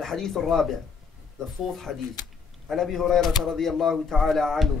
الحديث الرابع the fourth hadith. عن أبي هريرة رضي الله تعالى عنه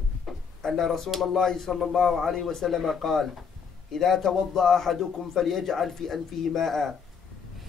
أن رسول الله صلى الله عليه وسلم قال إذا توضأ أحدكم فليجعل في أنفه ماء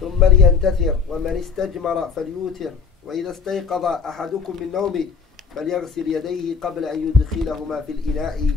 ثم لينتثر ومن استجمر فليوتر وإذا استيقظ أحدكم من نومه فليغسل يديه قبل أن يدخلهما في الإناء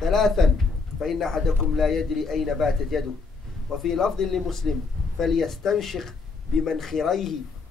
ثلاثا فإن أحدكم لا يدري أين باتت يده. وفي لفظ لمسلم فليستنشق بمنخريه بمنخ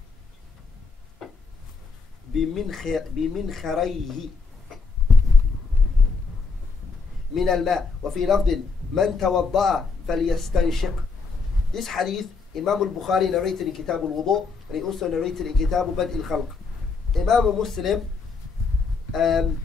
بمنخريه من الماء وفي لفظ من توضأ فليستنشق This hadith Imam al-Bukhari narrated in Kitab al-Wudu and he also narrated in Kitab Bad al-Khalq Imam Muslim um,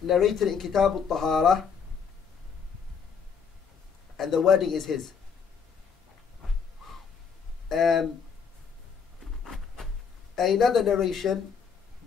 narrated in Kitab al-Tahara and the wording is his um, another narration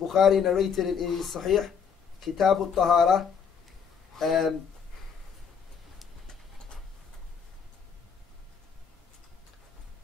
Bukhari narrated it in his Sahih Kitab al-Tahara um,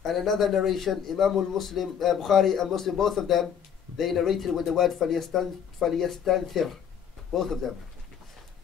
and another narration Imam al-Muslim uh, Bukhari and Muslim both of them they narrated with the word فَلْيَسْتَنْ فَلْيَسْتَنْثِرْ both of them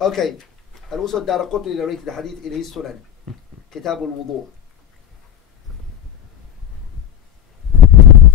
okay and also Daraqutni narrated the hadith in his Sunan Kitab al-Wudu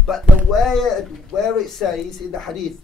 but the way where it says in the hadith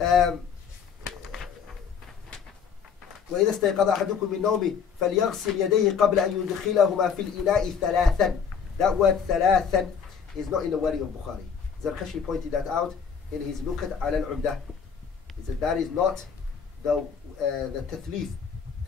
um, وإذا استيقظ أحدكم من نومه فليغسل يديه قبل أن يدخلهما في الإناء ثلاثا That word ثلاثا is not in the wording of Bukhari. Zarkashi pointed that out in his Nukat al al-Umdah. He said that is not the, uh, the tathlith.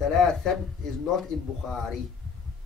ثلاثا is not in Bukhari.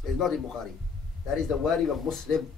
Is not in Bukhari. That is the wording of Muslim.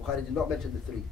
Bukhari did not mention the three.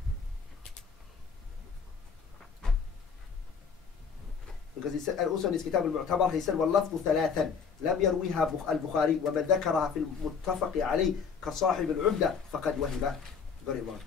His كتاب المعتبر said واللفظ ثلاثا لم يرويها البخاري ومن ذكرها في المتفق عليه كصاحب العمدة فقد وهم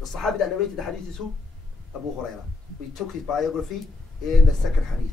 the Sahabi that narrated the hadith is who? Abu Huraira we took his biography in the second hadith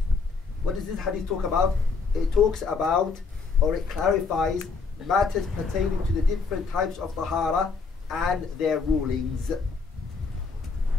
what does this hadith talk about? it talks about or it clarifies matters pertaining to the different types of tahara and their rulings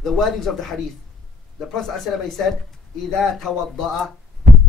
the wordings of the hadith the Prophet ﷺ said إذا توضأ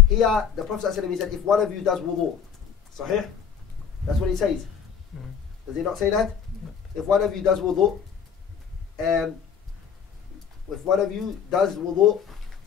Here the Prophet ﷺ said if one of you does wudu صحيح? That's what he says Does he not say that? If one of you does wudu um, if one of you does wudu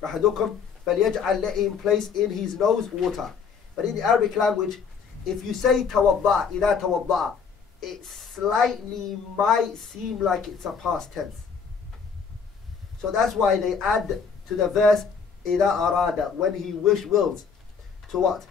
أحدكم فليجعل let him place in his nose water but in the Arabic language if you say توضأ إذا توضأ it slightly might seem like it's a past tense so that's why they add to the verse إذا أراد when he wish wills to what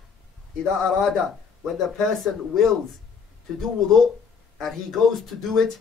إذا أراد when the person wills to do wudu and he goes to do it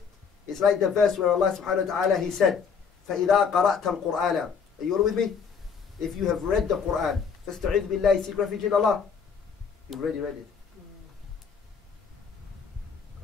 it's like the verse where Allah subhanahu wa ta'ala he said فإذا قرأت القرآن are you all with me if you have read the Quran فاستعذ بالله seek refuge in Allah you've already read it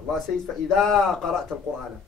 Allah says فإذا قرأت القرآن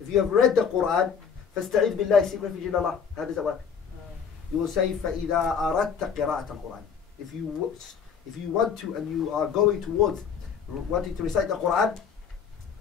if you have read the Quran فاستعذ بالله seek refuge in Allah how does that work you will say فإذا أردت قراءة القرآن if you if you want to and you are going towards wanting to recite the Quran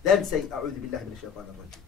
then say أعوذ بالله من الشيطان الرجيم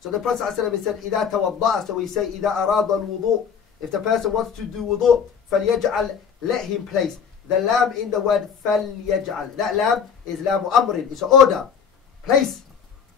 so the Prophet ﷺ said إذا توضأ so we say إذا أراد الوضوء if the person wants to do wudu فليجعل let him place the lam in the word فليجعل that lam is lam أمر it's an order place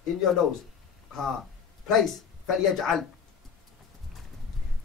in your nose ha place فليجعل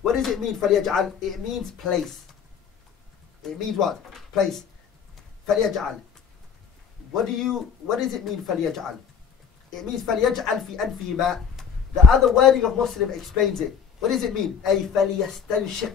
what does it mean فليجعل it means place it means what place فليجعل what do you what does it mean فليجعل it means فليجعل في أنفه ماء the other wording of Muslim explains it what does it mean أي فليستنشق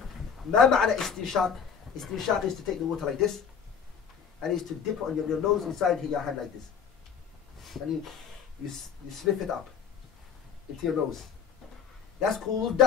ما معنى استنشاق استنشاق is to take the water like this and is to dip on your, your nose inside your hand like this and you, you, you sniff it up into your nose that's called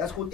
that's called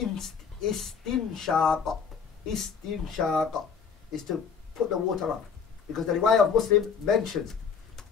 istinshaq istinshaq is to put the water up because the riwayah of Muslim mentions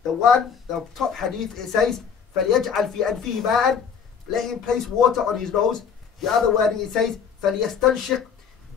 the one the top hadith it says فليجعل في أنفه ماء let him place water on his nose the other wording it says فليستنشق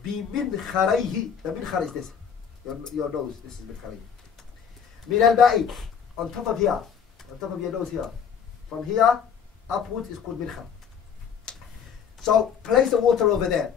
بمنخريه the minkhar is this your, your nose this is منخريه من الماء on top of here on top of your nose here from here upwards is called minkhar So place the water over there.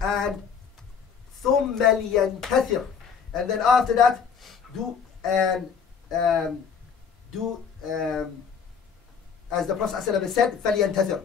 And ثم لينتثر. And then after that, do and um, do um, as the Prophet ﷺ said, فلينتثر.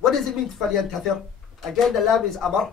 What does it mean فلينتثر? Again, the lam is amar.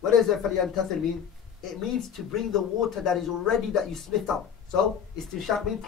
What does the فلينتثر mean? It means to bring the water that is already that you sniffed up. So istinshaq means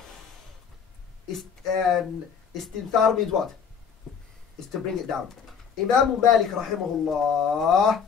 ist, and istinthar means what? Is to bring it down. Imam Malik rahimahullah.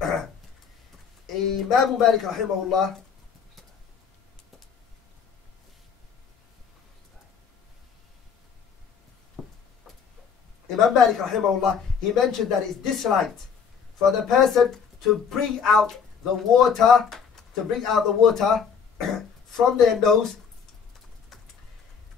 Imam Malik rahimahullah. Imam Malik rahimahullah he mentioned that it's disliked for the person to bring out the water to bring out the water from their nose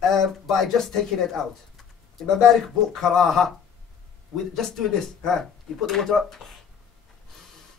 um, by just taking it out. Imam Malik bought karaha with just doing this. Huh? You put the water up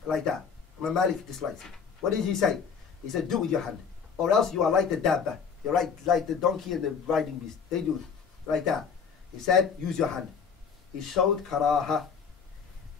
like that. Imam Malik dislikes it. What did he say? He said, do with your hand. Or else you are like the dabba. You're like, like the donkey and the riding beast. They do it like that. He said, use your hand. He showed karaha.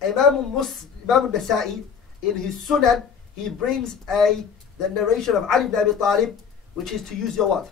Imam, Mus- Imam Nasa'i, in his Sunan, he brings a the narration of Ali ibn Abi Talib, which is to use your what?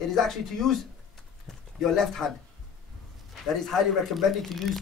It is actually to use your left hand. That is highly recommended to use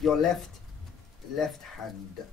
your left left hand.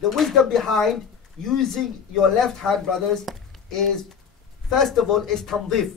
The wisdom behind using your left hand, brothers, is first of all is tamdif.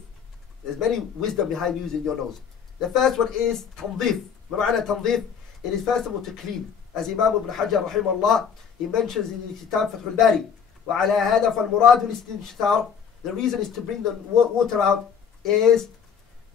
There's many wisdom behind using your nose. The first one is tamdif. بمعنى تنظيف It is first of all to clean. As Imam Ibn Hajar رحمه الله, he mentions in the Kitab Fath al-Bari, وعلى هذا فالمراد الاستنشاق The reason is to bring the water out is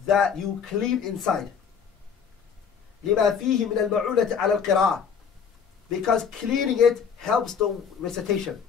that you clean inside. لما فيه من المعونة على القراءة because cleaning it helps the recitation.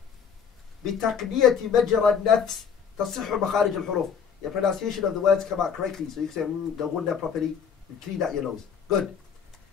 بتقنية مجرى النفس تصح مخارج الحروف. Your pronunciation of the words come out correctly, so you can say mm, the gunna properly and clean out your nose. Good.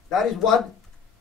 That is one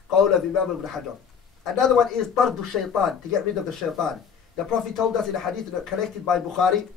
قول of Imam Ibn Hajar. Another one is طرد الشيطان, to get rid of the shaitan. The Prophet told us in a hadith connected by Bukhari,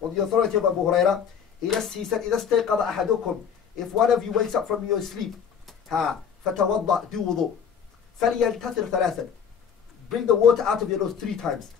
on the authority of Abu Huraira, he, he said, إذا استيقظ أحدكم, if one of you wakes up from your sleep, ها, فتوضأ, do wudu. فليلتثر ثلاثا. Bring the water out of your nose three times.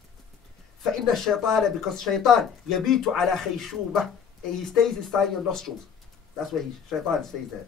فإن الشيطان, because shaitan, يبيت على خيشومة, he stays inside your nostrils. That's where he, shaitan stays there.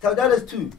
So that is two.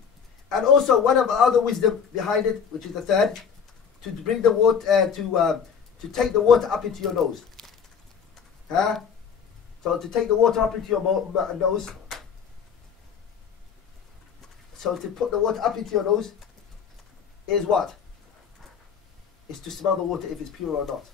And also one of the other wisdom behind it, which is the third, to bring the water, uh, to, uh, to take the water up into your nose. Huh? So to take the water up into your nose. So to put the water up into your nose is what? Is to smell the water if it's pure or not.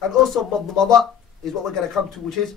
And also madmada is what we're going to come to, which is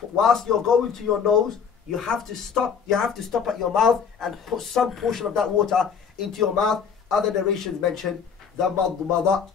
whilst you're going to your nose, you have to stop. You have to stop at your mouth and put some portion of that water into your mouth. Other narrations mention the madmada.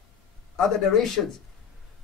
Other narrations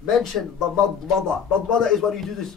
mention the madmada. Madmada is when you do this.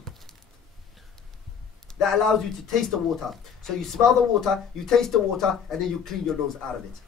That allows you to taste the water. So you smell the water, you taste the water, and then you clean your nose out of it.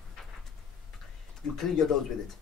You clean your nose with it.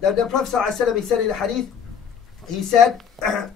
Now the Prophet ﷺ, he said in the hadith, he said,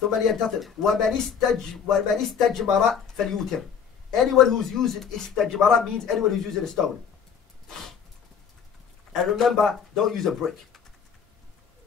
ثم لينتظر ومن استج ومن استجمر فليوتر anyone who's using استجمر means anyone who's using a stone and remember don't use a brick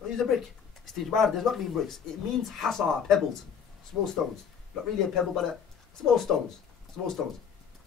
I'll use a brick. Istijmar does not mean bricks. It means hasar, pebbles, small stones. Not really a pebble, but a small stones. Small stones.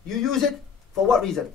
You use it for what reason?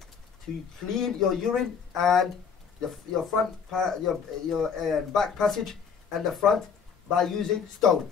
To clean your urine and the, your front, your, your uh, back passage and the front by using stone,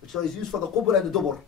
which is used for the qubur and the dubur.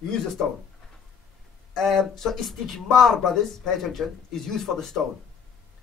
You use a stone. Um, so istijmar, brothers, pay attention, is used for the stone.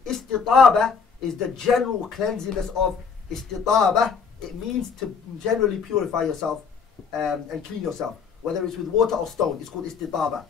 Istitaba is the general cleansiness of istitaba. It means to generally purify yourself um, and clean yourself. Whether it's with water or stone, it's called istitaba.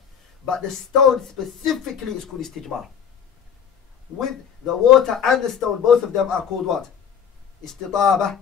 But the stone specifically is called istijmar. With the water and the stone, both of them are called what? Istitaba.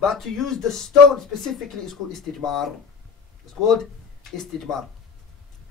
But to use the stone specifically is called istijmar. It's called istijmar.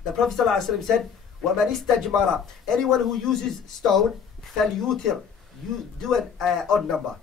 The Prophet ﷺ said, وَمَنْ istajmara Anyone who uses stone, فَلْيُوتِر You do an uh, odd number.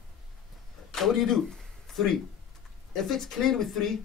So what do you do? Three. If it's clean with three,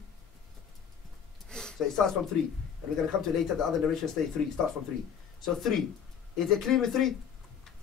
So it starts from three. And we're going to come to later, the other narrations say three. It starts from three. So three. Is it clean with three?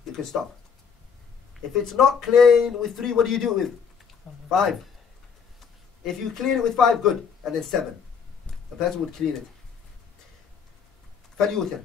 You can stop. If it's not clean with three, what do you do with? Five. If you clean it with five, good. And then seven. The person would clean it. فليوتر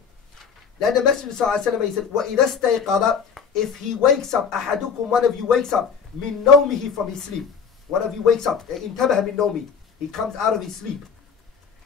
لأن النبي صلى الله عليه وسلم he said وإذا استيقظ if he wakes up, ahadukum, one of you wakes up, min nawmihi from his sleep. One of you wakes up, eh, intabaha min nawmi. He comes out of his sleep.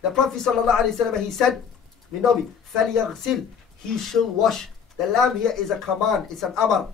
The Prophet sallallahu alaihi wasallam he said, min nawmi, falyaghsil. He shall wash. The lamb here is a command. It's an amr.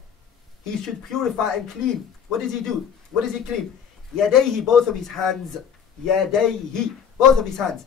He should purify and clean. What does he do? What does he clean? Yadayhi, both of his hands. Yadayhi, both of his hands.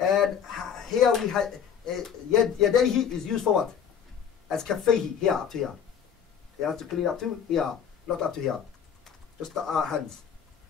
And here we have uh, yadayhi is used for what? As kafahi here up to here. He has to clean up to here, not up to here. Just the uh, hands.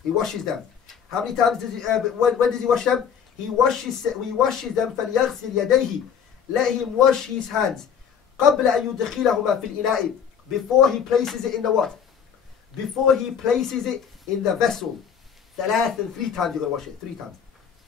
He washes them. How many times does he? Uh, when, when does he wash them? He washes. He washes them. فليغسل يديه. Let him wash his hands. قبل أن يدخلهما في الإناء. Before he places it in the what? Before he places it in the vessel. ثلاث and three times you're going to wash it. Three times.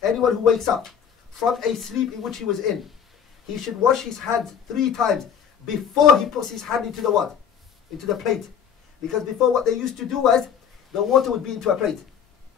Anyone who wakes up from a sleep in which he was in he should wash his hands three times before he puts his hand into the what? Into the plate. Because before what they used to do was the water would be into a plate.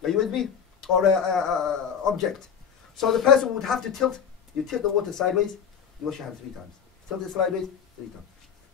Are you with me? Or a, a, a object. So the person would have to tilt. You tilt the water sideways, you wash your hands three times. Tilt it sideways, three times.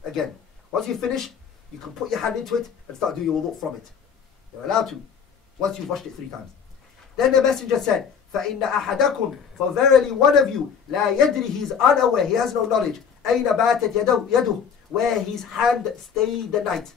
Again. Once you finish, you can put your hand into it and start doing your wudu from it. You're allowed to. Once you've washed it three times. Then the messenger said, فإن أحدكم For verily one of you لا يدري He is unaware, he has no knowledge أين باتت يده, يده where his hand stayed the night.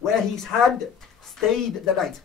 Where his hand stayed the night.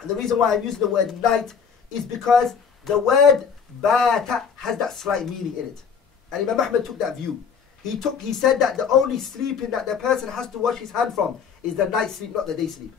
And the reason why I'm using the word night is because the word bata has that slight meaning in it. And Imam Ahmed took that view. He took he said that the only sleeping that the person has to wash his hand from is the night sleep, not the day sleep.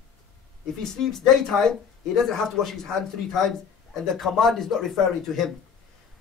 If he sleeps daytime, he doesn't have to wash his hand three times and the command is not referring to him.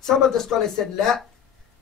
Some of the scholars said,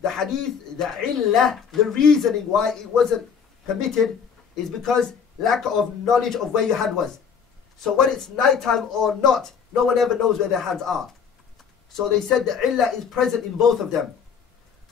the hadith, the illah, the reasoning why it wasn't permitted is because lack of knowledge of where your hand was. So when it's nighttime or not, no one ever knows where their hands are. So they said the illah is present in both of them.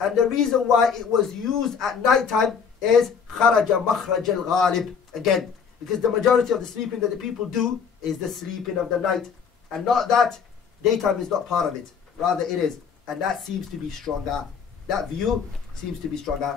And the reason why it was used at nighttime is kharaja makhraj al-ghalib. Again, because the majority of the sleeping that the people do is the sleeping of the night. And not that Daytime is not part of it. Rather, it is. And that seems to be stronger. That view seems to be stronger.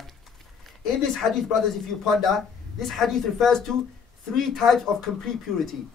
In this hadith, brothers, if you ponder, this hadith refers to three types of complete purity.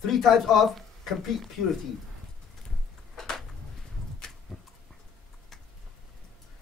Three types of complete purity.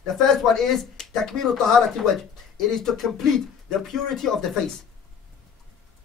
The first one is takmilu taharat wajh. It is to complete the purity of the face.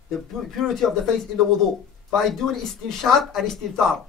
The purity of the face in the wudu by doing istinshaq and istinthar.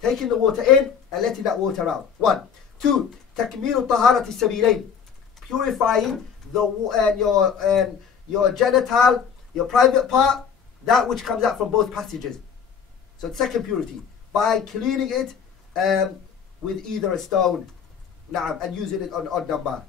Taking the water in and letting that water out. One. Two. تكميل طهارة السبيلين. Purifying the uh, your um, your genital, your private part, that which comes out from both passages. So second purity by cleaning it um, with either a stone, نعم, and using it on odd number.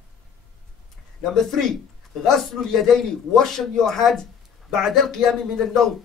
Number three, غسل اليدين, washing your hands بعد القيام من النوم,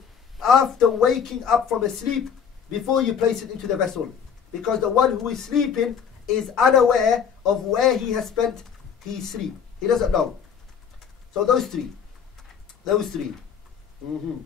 after waking up from a sleep before you place it into the vessel. Because the one who is sleeping is unaware of where he has spent his sleep. He doesn't know. So those three. Those 3 mm-hmm.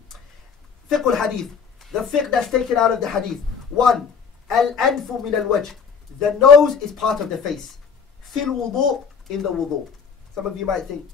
Fiqh al-hadith. The fiqh that's taken out of the hadith. One, al-anfu min al-wajh. The nose is part of the face. Fil wudu in the wudu. Some of you might think,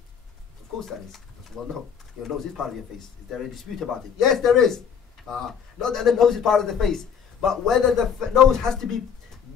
of course that is. Well, no. Your nose is part of your face. Is there a dispute about it? Yes, there is. Uh, not that the nose is part of the face, but whether the f- nose has to be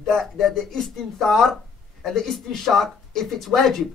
the, the, the istinthar and the istinshaq if it's wajib.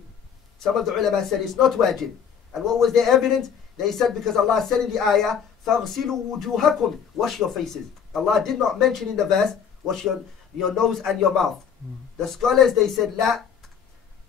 Some of the ulama said it's not wajib. And what was their evidence? They said because Allah said in the ayah, فَغْسِلُوا وُجُوهَكُمْ Wash your faces. Allah did not mention in the verse, wash your, your nose and your mouth. Mm. The scholars, they said, la.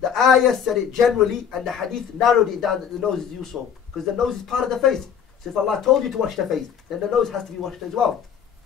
The ayah said it generally, and the hadith narrowed it down that the nose is useful. Because the nose is part of the face. So if Allah told you to wash the face, then the nose has to be washed as well.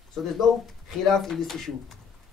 So there's no khilaf in this issue.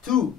Two,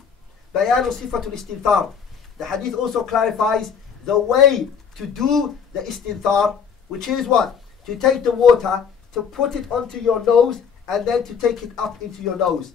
sifatul istinthar. The hadith also clarifies the way to do the istinthar, which is what? To take the water, to put it onto your nose, and then to take it up into your nose.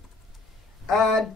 And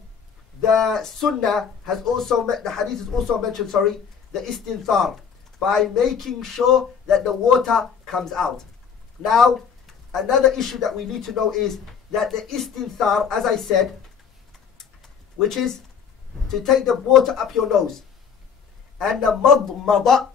the sunnah has also, the hadith has also mentioned, sorry, the istinthar, by making sure that the water comes out. Now, another issue that we need to know is that the istinthar, as I said, which is to take the water up your nose. And the madmada,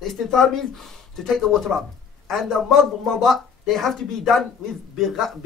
the istinthar means to take the water up. And the madmada, they have to be done with بغرف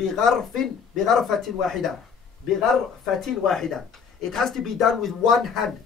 بغرفة واحدة بغرفة واحدة it has to be done with one hand.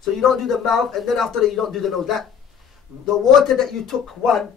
So you don't do the mouth and then after that you don't do the nose. That the water that you took one,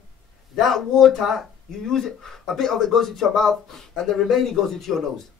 that water you use it, a bit of it goes into your mouth and the remaining goes into your nose.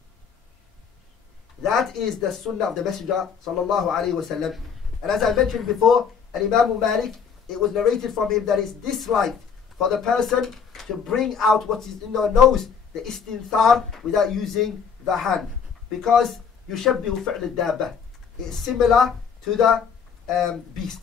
That is the sunnah of the Messenger sallallahu alaihi wasallam. And as I mentioned before, an Imam Malik, it was narrated from him that it's disliked for the person to bring out what is in their nose, the istinthar, without using the hand. Because يشبه فعل الدابة It's similar to the um, beast.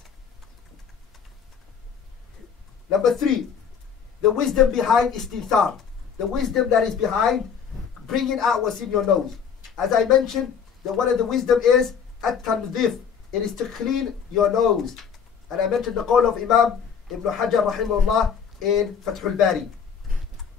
Number three, the wisdom behind istinthar. The wisdom that is behind bringing out what's in your nose. As I mentioned, the one of the wisdom is at-tanzif. It is to clean your nose. And I mentioned the call of Imam Ibn Hajar rahimahullah in Fathul Bari.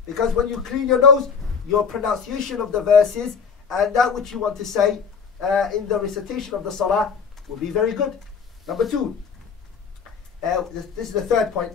Because when you clean your nose, your pronunciation of the verses and that which you want to say uh, in the recitation of the salah will be very good. Number two, uh, this, this, is the third point,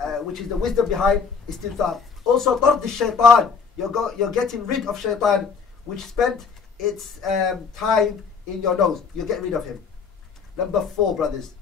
uh, which is the wisdom behind istinthar. Also, tard shaitan, you're, you're getting rid of shaitan, which spent its um, time in your nose. You get rid of him. Number four, brothers.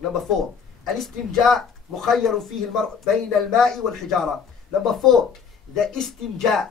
Number four, الاستنجاء مخير فيه المرء بين الماء والحجارة. Number four, the istinja,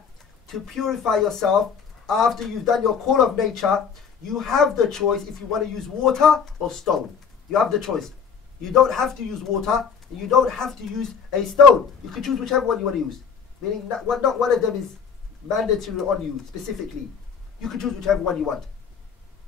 to purify yourself after you've done your call of nature, you have the choice if you want to use water or stone. You have the choice. You don't have to use water, you don't have to use a stone. You can choose whichever one you want to use. Meaning, not, not one of them is mandatory on you specifically. You can choose whichever one you want.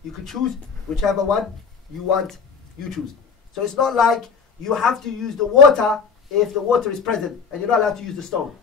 You can choose whichever one you want, you choose. So it's not like you have to use the water if the water is present and you're not allowed to use the stone.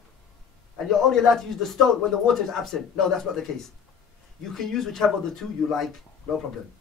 And you're only allowed to use the stone when the water is absent. No, that's not the case. You can use whichever of the two you like, no problem.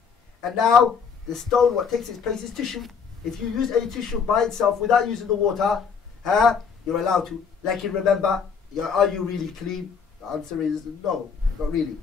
And now, the stone, what takes its place is tissue. If you use any tissue by itself without using the water, huh, you're allowed to. Like you remember, are you really clean? The answer is no, not really.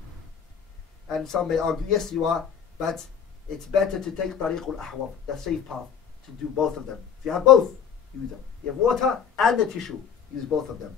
And some may argue, yes, you are, but it's better to take tariqul ahwat, the safe path, to do both of them. If you have both, use them. You have water and the tissue, use both of them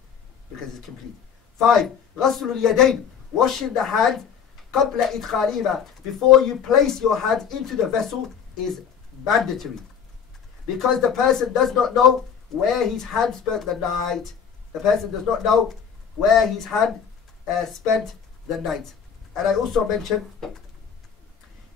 because it's complete. Five, غسل اليدين, washing the hand قبل إدخالهما, before you place your hand into the vessel is mandatory. Because the person does not know where his hand spent the night. The person does not know where his hand uh, spent the night. and I also mentioned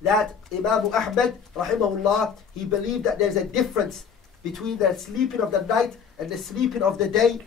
that Imam Ahmed rahimahullah he believed that there's a difference between the sleeping of the night and the sleeping of the day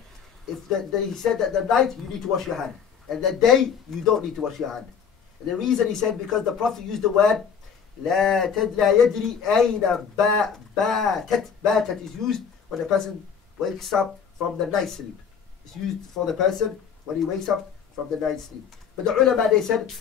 if the, the, he said that the night you need to wash your hand and the day you don't need to wash your hand the reason he said because the Prophet used the word لا تد لا يدري أين با باتت باتت is used when a person wakes up from the night sleep. It's used for the person when he wakes up from the night sleep. But the ulama they said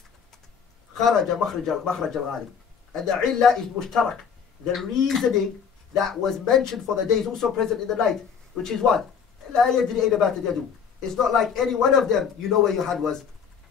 خرج مخرج مخرج الغالب and the illah is mushtarak. The reasoning that was mentioned for the day is also present in the night, which is what? لا يدري أين باتت يده. It's not like any one of them you know where your hand was.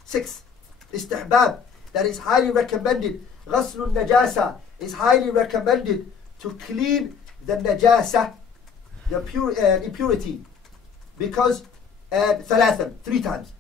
Six istihbab that is highly recommended غسل النجاسة is highly recommended to clean the najasa the pure, uh, impurity because uh, ثلاثا three times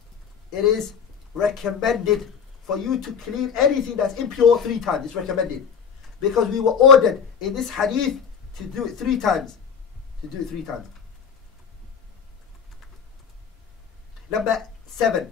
it is recommended for you to clean anything that's impure three times it's recommended because we were ordered in this hadith to do it three times to do it three times number seven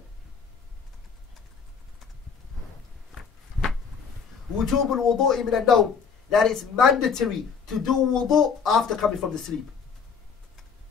وجوب الوضوء من النوم that it's mandatory to do wudu after coming from the sleep.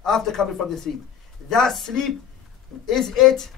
After coming from the sleep. That sleep, is it,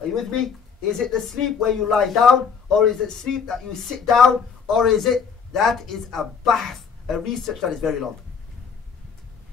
are you with me? is it the sleep where you lie down, or is it sleep that you sit down, or is it that is a bath, a research that is very long.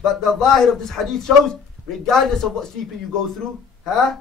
But the zahir of this hadith shows, regardless of what sleeping you go through, huh,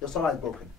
your salah is broken.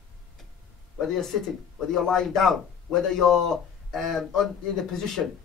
Whether you're sitting, whether you're lying down, whether you're um, on, in the position.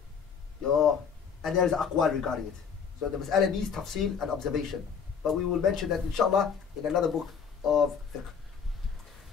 Your, and there is aqwal regarding it. So the mas'ala needs tafsil and observation. But we will mention that inshallah in another book of fiqh.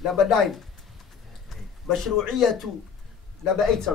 Number مشروعية number eight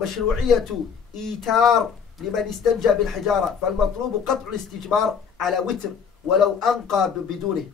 مشروعية إيتار لمن استنجى بالحجارة فالمطلوب قطع الاستجمار على وتر ولو أنقى بدونه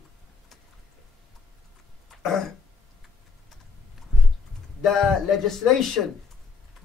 the legislation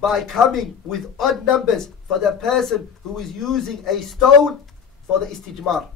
by coming with odd numbers for the person who is using a stone for the istijmar.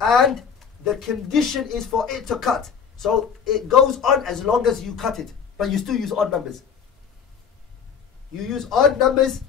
And the condition is for it to cut. So it goes on as long as you cut it, but you still use odd numbers. You use odd numbers,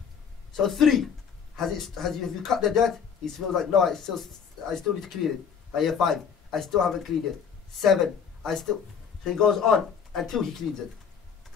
so three. Has it? Has you? Have you cut the dirt? He feels like no. I still, I still need to clean it. I have five. I still haven't cleaned it. Seven. I still. So he goes on until he cleans it,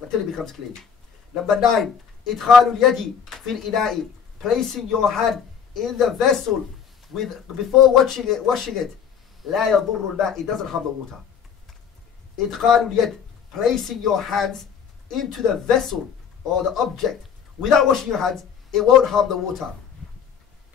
until it becomes clean. Number nine. Idkhalul yadi fil ina'i. Placing your hand in the vessel with before washing it. Washing it. لا يضر الماء. It doesn't harm the water. إدخال اليد, placing your hands into the vessel or the object without washing your hands, it won't harm the water.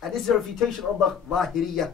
And this is a refutation of the Zahiriyah,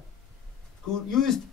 who used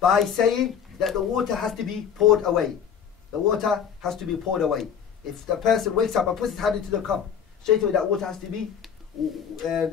by saying that the water has to be poured away. The water has to be poured away. If the person wakes up and puts his hand into the cup, straight away that water has to be uh,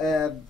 um,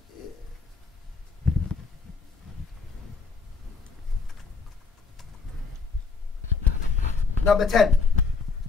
Number 10,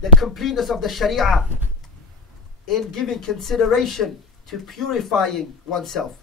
the completeness of the Sharia in giving consideration to purifying oneself.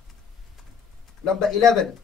Number 11,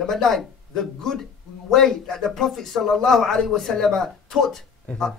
Number nine, the good way that the Prophet wasallam taught. Uh,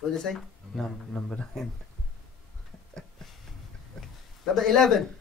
what did they say? No, number nine. Number 11.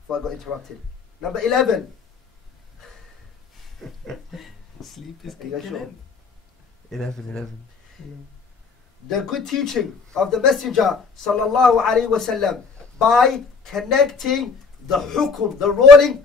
Before I got interrupted. Number 11. Sleep is Are you kicking sure? in. 11, 11. The good teaching of the Messenger sallallahu alaihi wasallam by connecting the hukum, the ruling,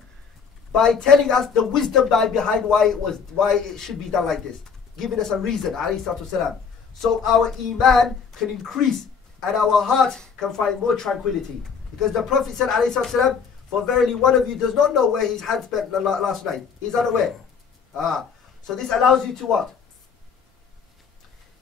by telling us the wisdom behind why it was why it should be done like this, giving us a reason, alayhi salatu wasalam. So our iman can increase and our heart can find more tranquility. Because the Prophet said, for verily one of you does not know where his hand spent last night. He's unaware. Ah. So this allows you to what?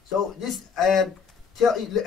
So this um,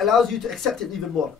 allows you to accept it even more.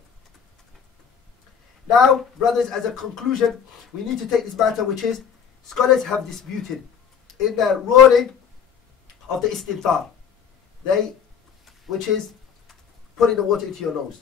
Now, brothers, as a conclusion, we need to take this matter, which is scholars have disputed in the ruling of the istinthar. They, which is putting the water into your nose.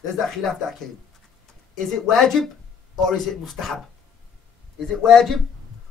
There's that khilaf that came. Is it wajib or is it mustahab? Is it wajib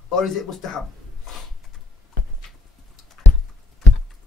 or is it mustahab?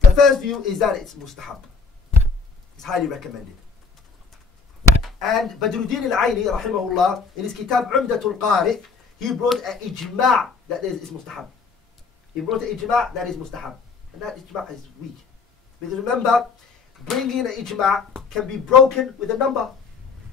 The first view is that it's mustahab. It's highly recommended. And Badruddin al-Aini, rahimahullah, in his kitab Umdatul Qari, he brought an ijma' that is, is mustahab. He brought an ijma' that is mustahab. And that ijma' is weak. Because remember, bringing an ijma' can be broken with a number.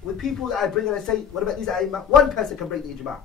With people that I bring and I say, what about these a'imma? One person can break the ijma'.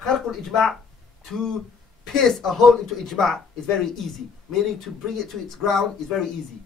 Kharqul ijma' to pierce a hole into ijma' is very easy. Meaning to bring it to its ground is very easy.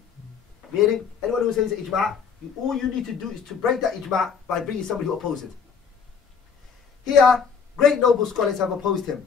Meaning, anyone who says ijma', all you need to do is to break that ijma' by bringing somebody who opposes it. Here, great noble scholars have opposed him.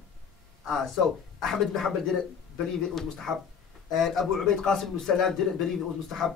Uh, so, Ahmed bin Hanbal didn't believe it was mustahab. Abu Ubaid Qasim ibn Salam didn't believe it was. Uh,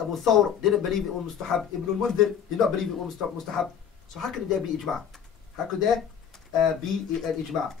Abu Thawr didn't believe it was mustahab. Ibn al-Mundhir did not believe it was mustahab. So how could there be ijma'? How could there uh, be an ijma'?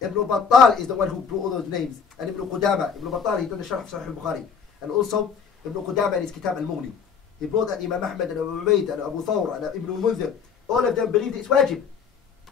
Ibn Battal is the one who brought all those names. And Ibn Qudama, Ibn Battal, he done the Sharh of Sahih al-Bukhari. And also, Ibn Qudama in his Kitab al-Mughni. He brought that Imam Ahmad and Abu Ubaid and Abu Thawr and Ibn al-Munzir. All of them believed it's wajib.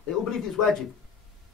They all believed it's wajib.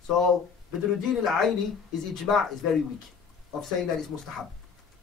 So, Badruddin al-Aini, his ijma' is very weak of saying that it's mustahab.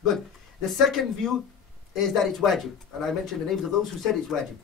Good. The second view is that it's wajib. And I mentioned the names of those who said it's wajib.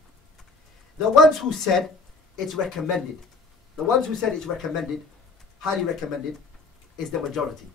The ones who said it's recommended, the ones who said it's recommended, highly recommended, is the majority.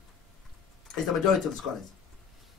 It's the majority of the scholars.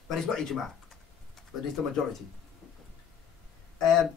But it's not ijma', but it's the majority. Um,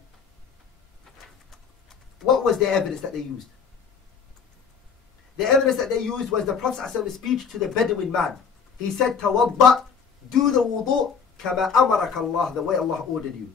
what was the evidence that they used? The evidence that they used was the Prophet ﷺ's speech to the Bedouin man. He said, Tawadda, do the wudu kama amarak Allah, the way Allah ordered you.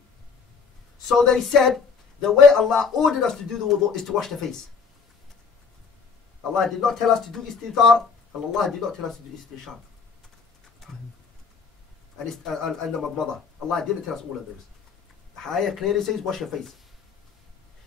So they said, the way Allah ordered us to do the wudu is to wash the face. Allah did not tell us to do istinthar, and Allah did not tell us to do istinshaq. And, ist- uh, and, and the madmada. Allah didn't tell us all of those. Ayah clearly says, wash your face.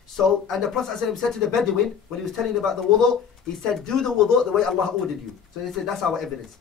So, and the Prophet said to the Bedouin, when he was telling about the wudu, he said, do the wudu the way Allah ordered you. So he said, that's our evidence.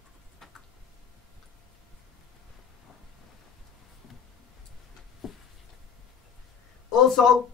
Also,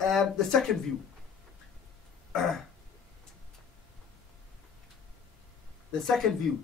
um, the second view. the second view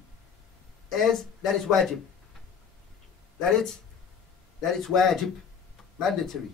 is that it's wajib. That it's that it's wajib, mandatory.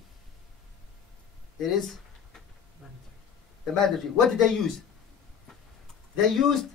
It is the mandatory. What did they use? They used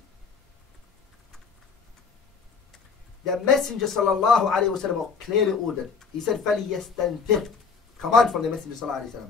the Messenger sallallahu alaihi wasallam clearly ordered. He said, "فَلْيَسْتَنْثِرْ." Command from the Messenger sallallahu wasallam.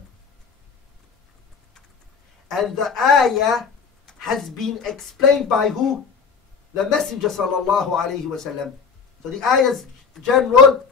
And the ayah has been explained by who? The Messenger sallallahu alaihi wasallam. So the ayah is general,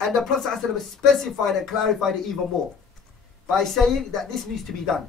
and the Prophet wasallam specified and clarified it even more by saying that this needs to be done.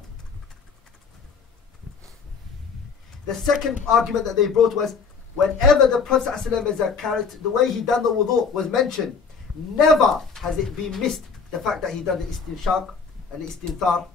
The second argument that they brought was whenever the Prophet ﷺ as a character, the way he done the wudu was mentioned, never has it been missed the fact that he done the istinshaq and the istinthar.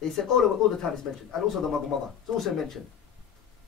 They said all, all the time it's mentioned, and also the madmada. It's also mentioned.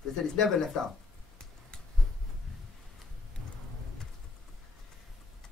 They said it's never left out.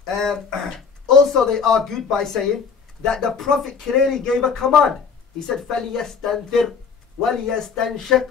Um, also, they argued by saying that the Prophet clearly gave a command. He said, فَلْيَسْتَنْثِرْ وَلْيَسْتَنْشِقْ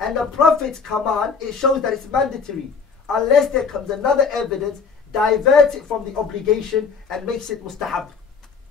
And the Prophet's command, it shows that it's mandatory. Unless there comes another evidence, diverts it from the obligation and makes it mustahab.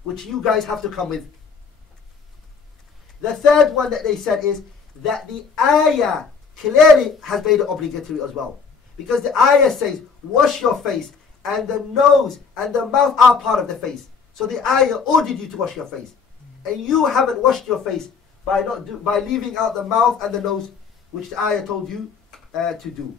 Which you guys have to come with. The third one that they said is that the ayah clearly has made it obligatory as well. Because the ayah says, wash your face, and the nose and the mouth are part of the face. So the ayah ordered you to wash your face. And you haven't washed your face by not do, by leaving out the mouth and the nose, which the ayah told you uh, to do.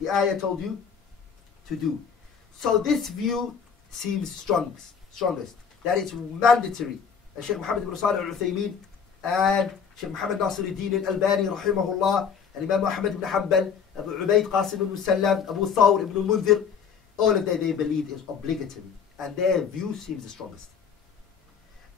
The ayah told you to do. So this view seems strongest, strongest that it's mandatory. And Sheikh Muhammad ibn Salih al-Uthaymeen and Sheikh Muhammad Nasiruddin al-Albani rahimahullah and Imam Ahmad ibn Hanbal, Abu Ubaid Qasim ibn Salam, Abu Thawr ibn Munzir, all of them they believe is obligatory. And their view seems the strongest.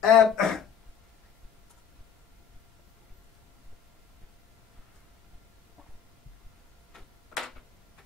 Um,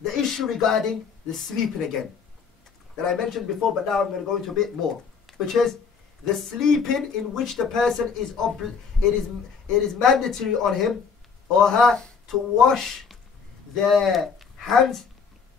the issue regarding the sleeping again that I mentioned before, but now I'm going to go into a bit more, which is the sleeping in which the person is obli- it is it is mandatory on him or her to wash their hands.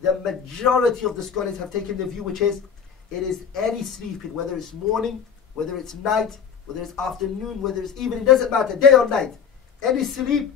The majority of the scholars have taken the view which is it is any sleeping, whether it's morning, whether it's night, whether it's afternoon, whether it's evening, it doesn't matter, day or night. Any sleep,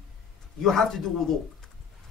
you have to do wudu.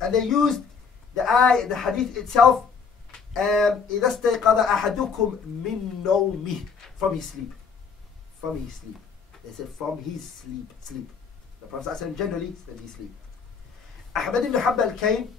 And they used the ayah, the hadith itself, إذا استيقظ أحدكم من نومه from his sleep. From his sleep. They said from his sleep. Sleep. The Prophet ﷺ generally said his sleep. Ahmad ibn Hanbal came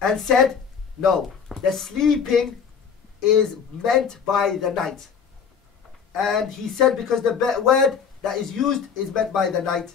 and said, no, the sleeping is meant by the night. And he said because the be- word that is used is meant by the night.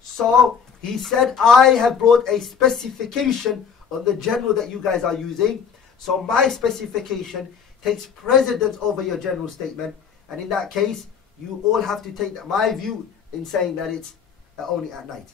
So he said, I have brought a specification on the general that you guys are using. So my specification takes precedence over your general statement. And in that case, you all have to take my view in saying that it's uh, only at night.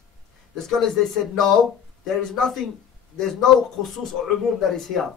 The scholars, they said, no, there is nothing, there's no khusus or umum that is here.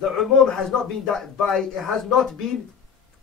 The umum has not been, by, it has not been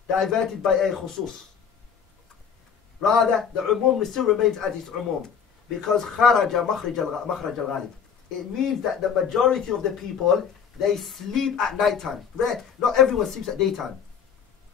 diverted by a khusus. Rather, the umum still remains at its umum. Because kharaja makhraj al-ghalib. It means that the majority of the people, they sleep at night time. Rare- Not everyone sleeps at daytime.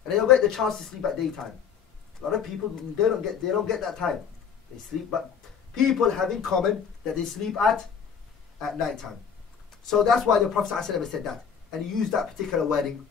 And they don't get the chance to sleep at daytime. A lot of people, they don't get, they don't get that time. They sleep, but people have in common that they sleep at, at night time. So that's why the Prophet ﷺ said that. And he used that particular wording.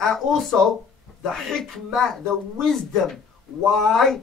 And also, the hikmah, the wisdom why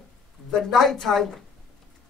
the nighttime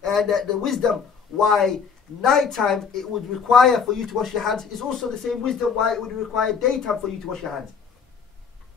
and uh, the wisdom why nighttime it would require for you to wash your hands is also the same wisdom why it would require daytime for you to wash your hands.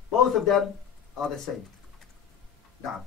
Both of them are the same. Now.